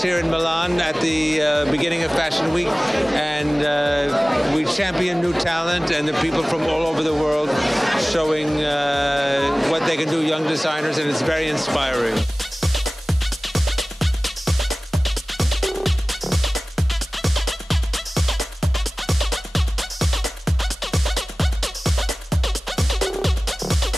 here in Milan at the uh, beginning of Fashion Week, and uh, we champion new talent and the people from all over the world showing uh, what they can do, young designers, and it's very inspiring.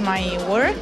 My work.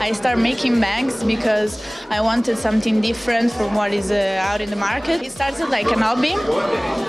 I started making bags because I wanted something different from what is uh, out in the market. It started like an hobby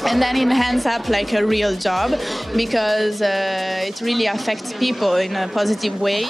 and then it ends up like a real job because uh, it really affects people in a positive way.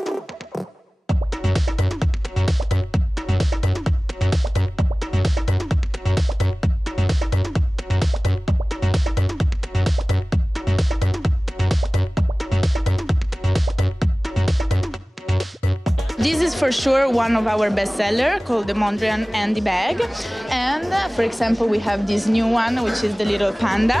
This is for sure one of our bestseller called the Mondrian Andy bag. And uh, for example, we have this new one, which is the little panda.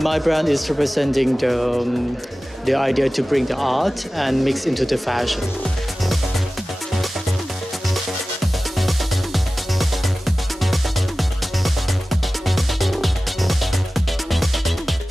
My brand is representing the, um, the idea to bring the art and mix into the fashion.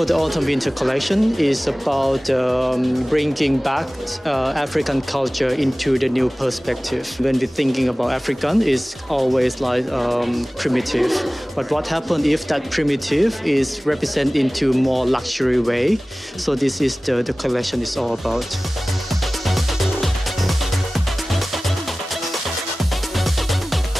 For the autumn winter collection is about um, bringing back uh, African culture into the new perspective. When we're thinking about African, it's always like um, primitive. But what happens if that primitive is represented into more luxury way? So this is the, the collection is all about.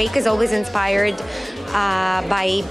Awake is always inspired uh, by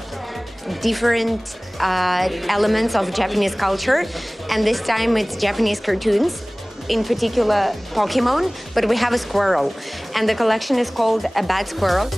different uh, elements of Japanese culture, and this time it's Japanese cartoons, in particular Pokemon, but we have a squirrel, and the collection is called A Bad Squirrel.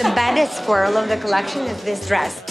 The baddest squirrel of the collection is this dress.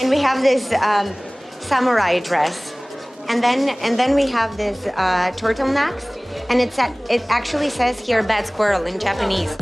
And we have this um, samurai dress. And then, and then we have this uh, turtlenecks. And it's at, it actually says here bad squirrel in Japanese.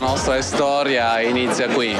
La nostra storia inizia qui.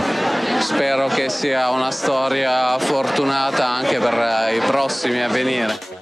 Spero che sia una storia fortunata anche per eh, i prossimi a venire.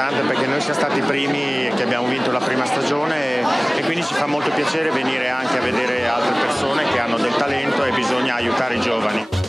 importante perché noi siamo stati i primi che abbiamo vinto la prima stagione e quindi ci fa molto piacere venire anche a vedere altre persone che hanno del talento e bisogna aiutare i giovani.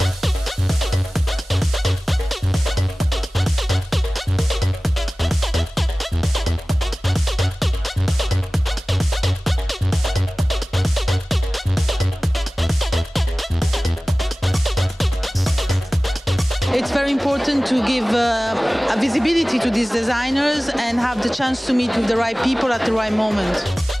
Very important to give uh, a visibility to these designers and have the chance to meet with the right people at the right moment.